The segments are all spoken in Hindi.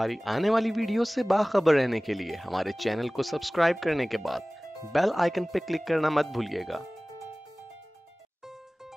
हमारी आने वाली वीडियो से बाखबर रहने के लिए हमारे चैनल को सब्सक्राइब करने के बाद बेल आइकन पर क्लिक करना मत भूलिएगा।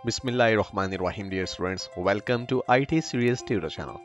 बिस्मिल्लाहिर्रहमानिर्रहीम, dear students, welcome to IT series tutor channel.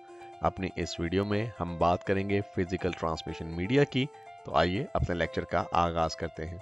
अपनी इस वीडियो में हम बात करेंगे फ़िज़िकल ट्रांसमिशन मीडिया की तो आइए अपने लेक्चर का आगाज़ करते हैं।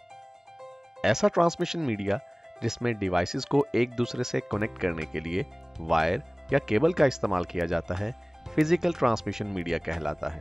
ऐसा ट्रांसमिशन मीडिया जिसमें डिवाइसेस को एक दूसरे से कनेक्ट करने के लिए वायर या केबल का इस्तेमाल किया जाता है फ़िज़िकल ट्रांसमिशन मीडिया कहलाता है।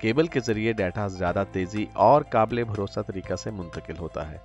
केबल के ज़रिए डाटा ज़्यादा तेज़ी और काबिल भरोसा तरीका से मुंतकिल होता है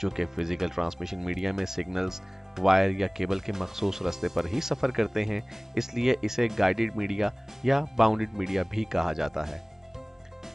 चूँकि फ़िज़िकल ट्रांसमिशन मीडिया में सिग्नल्स वायर या केबल के मखसूस रास्ते पर ही सफ़र करते हैं, इसलिए इसे गाइडेड मीडिया या बाउंडेड मीडिया भी कहा जाता है।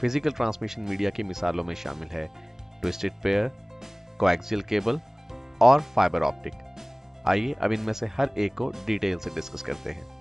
फ़िज़िकल ट्रांसमिशन मीडिया की मिसालों में शामिल है ट्विस्टेड पेयर कोएक्सियल केबल और फाइबर ऑप्टिक आइए अब इनमें से हर एक को डिटेल से डिस्कस करते हैं।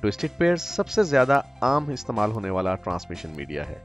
ट्विस्टेड पेयर सबसे ज़्यादा आम इस्तेमाल होने वाला ट्रांसमिशन मीडिया है।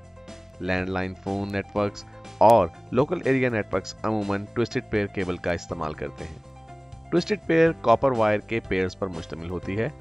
लैंडलाइन फ़ोन नेटवर्क्स और लोकल एरिया नेटवर्क्स अमूमन ट्विस्टेड पेयर केबल का इस्तेमाल करते हैं। ट्विस्टेड पेयर कॉपर वायर के पेयर्स पर मुश्तमिल होती है।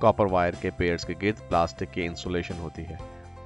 कॉपर वायर के पेयर्स के गिर्द प्लास्टिक की इंसुलेशन होती है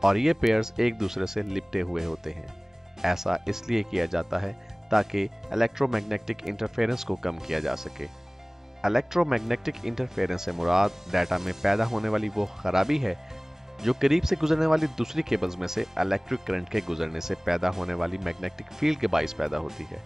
और ये पेयर्स एक दूसरे से लिपटे हुए होते हैं। ऐसा इसलिए किया जाता है ताकि इलेक्ट्रोमैग्नेटिक इंटरफेरेंस को कम किया जा सके। इलेक्ट्रोमैग्नेटिक इंटरफेरेंस से मुराद डाटा में पैदा होने वाली वो खराबी है, जो करीब से गुजरने वाली दूसरी केबल्स में से इलेक्ट्रिक करंट के गुजरने से पैदा होने वाली मैग्नेटिक फ़ील्ड के बाइस पैदा होती है।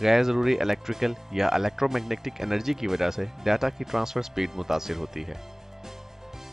गैर ज़रूरी इलेक्ट्रिकल या इलेक्ट्रोमैग्नेटिक एनर्जी की वजह से डाटा की ट्रांसफ़र स्पीड मुतासर होती है।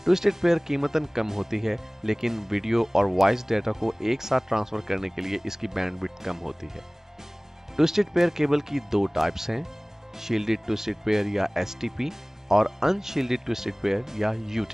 ट्विस्टेड पेयर कीमतन कम होती है, लेकिन वीडियो और वॉइस डेटा को एक साथ ट्रांसफ़र करने के लिए इसकी बैंडविड्थ कम होती है। ट्विस्टेड पेयर केबल की दो टाइप्स हैं शील्डेड ट्विस्टेड पेयर या STP और अनशील्डेड ट्विस्टेड पेयर या यू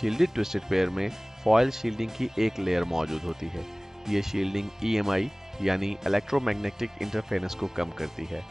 शील्डेड ट्विस्टेड पेयर में फॉयल शील्डिंग की एक लेयर मौजूद होती है। ये शील्डिंग EMI यानी इलेक्ट्रोमैग्नेटिक इंटरफेरेंस को कम करती है।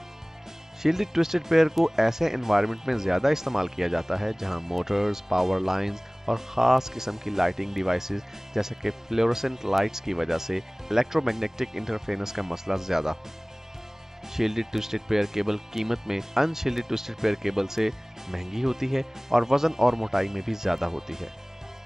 शील्डेड ट्विस्टेड पेयर को ऐसे एनवायरनमेंट में ज़्यादा इस्तेमाल किया जाता है जहाँ मोटर्स पावर लाइंस और ख़ास किस्म की लाइटिंग डिवाइसेस जैसे कि फ्लोरोसेंट लाइट्स की वजह से इलेक्ट्रोमैग्नेटिक इंटरफेरेंस का मसला ज़्यादा हो। शील्डेड ट्विस्टेड पेयर केबल कीमत में अनशील्डेड ट्विस्टेड पेयर केबल से महँगी होती है और वज़न और मोटाई में भी ज़्यादा होती है।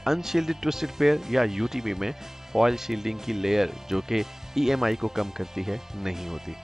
अनशील्डेड ट्विस्टेड पेयर या यूटीपी में फॉयल शील्डिंग की लेयर जो कि ईएमआई को कम करती है, नहीं होती।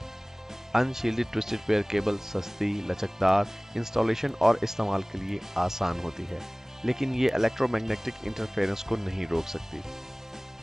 अनशील्डेड ट्विस्टेड पेयर केबल सस्ती, लचकदार इंस्टॉलेशन और इस्तेमाल के लिए आसान होती है, लेकिन ये इलेक्ट्रोमैग्नेटिक इंटरफेरेंस को नहीं रोक सकती।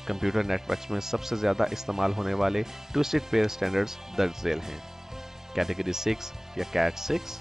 कंप्यूटर नेटवर्क्स में सबसे ज़्यादा इस्तेमाल होने वाले ट्विस्टेड पेयर स्टैंडर्ड्स दर्ज झेल हैं। कैटेगरी सिक्स या cat six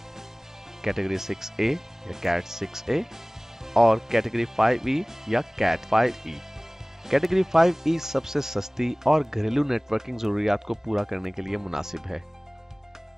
category six A या कैट सिक्स ए और कैटेगरी फाइव ई या cat five E category five E सबसे सस्ती और घरेलू नेटवर्किंग जरूरियात को पूरा करने के लिए मुनासिब है।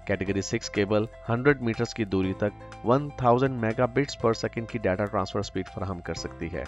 कैटेगरी सिक्स केबल 100 मीटर्स की दूरी तक 1000 मेगाबिट्स पर सेकंड की डाटा ट्रांसफ़र स्पीड फराहम कर सकती है।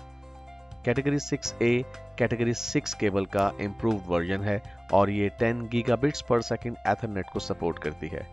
कैटेगरी 6A कैटेगरी 6 केबल का इम्प्रूव वर्जन है और ये 10 गीगाबिट्स पर सेकंड एथरनेट को सपोर्ट करती है।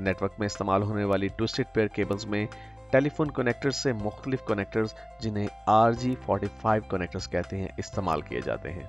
नेटवर्क में इस्तेमाल होने वाली ट्विस्टेड पेयर केबल्स में टेलीफोन कनेक्टर्स से मुख्तलिफ़ कनेक्टर्स जिन्हें R J forty five connectors कहते हैं, इस्तेमाल किए जाते हैं।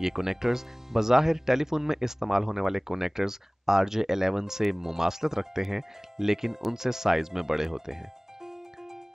ये कनेक्टर्स बज़ाहिर टेलीफोन में इस्तेमाल होने वाले कनेक्टर्स आर जे एलेवन से मुमासलत रखते हैं, लेकिन उनसे साइज़ में बड़े होते हैं।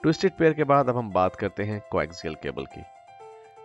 ट्विस्टेड पेयर के बाद अब हम बात करते हैं कोएक्सियल केबल की।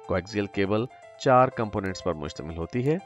कोएक्सियल केबल चार कंपोनेंट्स पर मुश्तमिल होती है।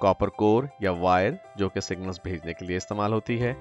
कॉपर कोर या वायर, जो कि सिग्नल्स भेजने के लिए इस्तेमाल होती है।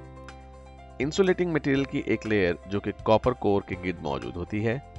इंसुलेटिंग मटेरियल की एक लेयर, जो कि कॉपर कोर के गिर्द मौजूद होती है।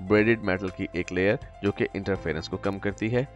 ब्रेडेड मेटल की एक लेयर, जो कि इंटरफेरेंस को कम करती है।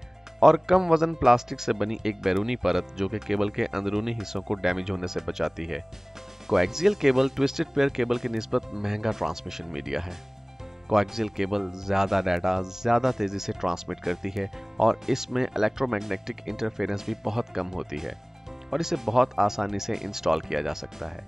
और कम वज़न प्लास्टिक से बनी एक बैरूनी परत, जो कि केबल के अंदरूनी हिस्सों को डैमेज होने से बचाती है। Coaxial cable twisted pair cable की निस्बत महँगा ट्रांसमिशन मीडिया है। कोएक्सियल केबल ज़्यादा डाटा ज़्यादा तेज़ी से ट्रांसमिट करती है और इसमें इलेक्ट्रोमैग्नेटिक इंटरफेरेंस भी बहुत कम होती है और इसे बहुत आसानी से इंस्टॉल किया जा सकता है।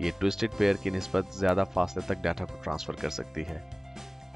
ये ट्विस्टेड पेयर की निस्बत ज़्यादा फासले तक डाटा को ट्रांसफ़र कर सकती है।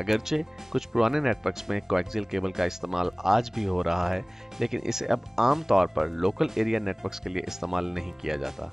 अगरचे कुछ पुराने नेटवर्क्स में कोएक्सियल केबल का इस्तेमाल आज भी हो रहा है, लेकिन इसे अब आम तौर पर लोकल एरिया नेटवर्क्स के लिए इस्तेमाल नहीं किया जाता।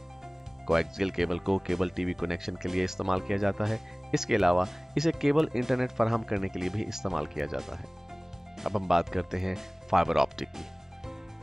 कोएक्सियल केबल को केबल टीवी कनेक्शन के लिए इस्तेमाल किया जाता है। इसके अलावा इसे केबल इंटरनेट फराहम करने के लिए भी इस्तेमाल किया जाता है। अब हम बात करते हैं फाइबर ऑप्टिक की।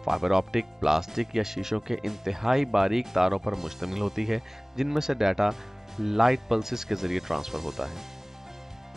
फाइबर ऑप्टिक प्लास्टिक या शीशों के इंतहाई बारीक तारों पर मुश्तमिल होती है, जिनमें से डाटा लाइट पल्सिस के ज़रिए ट्रांसफ़र होता है।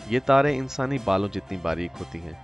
ये तारे इंसानी बालों जितनी बारीक होती हैं।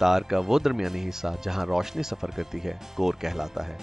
तार का वो दरमियानी हिस्सा जहाँ रोशनी सफ़र करती है, कोर कहलाता है।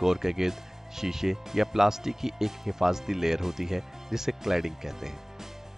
कोर के गिर्द शीशे या प्लास्टिक की एक हिफाजती लेयर होती है, जिसे क्लैडिंग कहते हैं।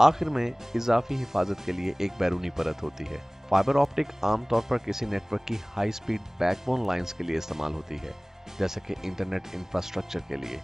आखिर में इजाफी हिफाजत के लिए एक बैरूनी परत होती है। फाइबर ऑप्टिक आमतौर पर किसी नेटवर्क की हाई स्पीड बैकबोन लाइंस के लिए इस्तेमाल होती है, जैसे कि इंटरनेट इंफ्रास्ट्रक्चर के लिए।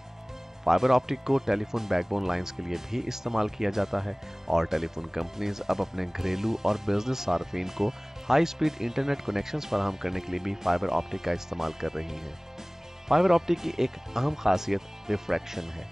फाइबर ऑप्टिक को टेलीफोन बैकबोन लाइंस के लिए भी इस्तेमाल किया जाता है, और टेलीफोन कंपनीज़ अब अपने घरेलू और बिज़नेस सार्फिन को हाई स्पीड इंटरनेट कनेक्शन फराहम करने के लिए भी फाइबर ऑप्टिक का इस्तेमाल कर रही हैं। फाइबर ऑप्टिक की एक अहम खासियत रिफ्रैक्शन है।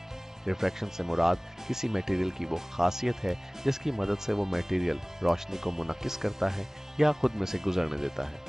रिफ्रैक्शन से मुराद किसी मटेरियल की वो खासियत है, जिसकी मदद से वो मटेरियल रोशनी को मुनक्स करता है या खुद में से गुजरने देता है।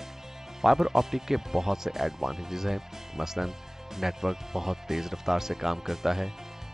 फाइबर ऑप्टिक के बहुत से एडवांटेजेस हैं। मसलन नेटवर्क बहुत तेज़ रफ्तार से काम करता है।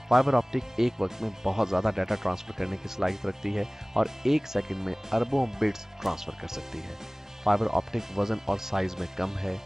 फाइबर ऑप्टिक एक वक्त में बहुत ज़्यादा डाटा ट्रांसफ़र करने की सलाहियत रखती है और एक सेकंड में अरबों बिट्स ट्रांसफ़र कर सकती है। फाइबर ऑप्टिक वज़न और साइज़ में कम है।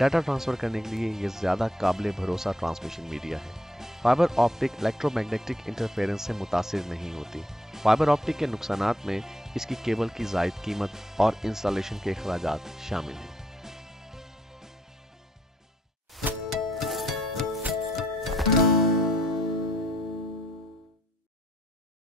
डाटा ट्रांसफ़र करने के लिए ये ज़्यादा काबिल भरोसा ट्रांसमिशन मीडिया है। फाइबर ऑप्टिक इलेक्ट्रोमैग्नेटिक इंटरफेरेंस से मुतासर नहीं होती। फाइबर ऑप्टिक के नुकसान में इसकी केबल की जायद कीमत और इंस्टॉलेशन के अखराज शामिल हैं।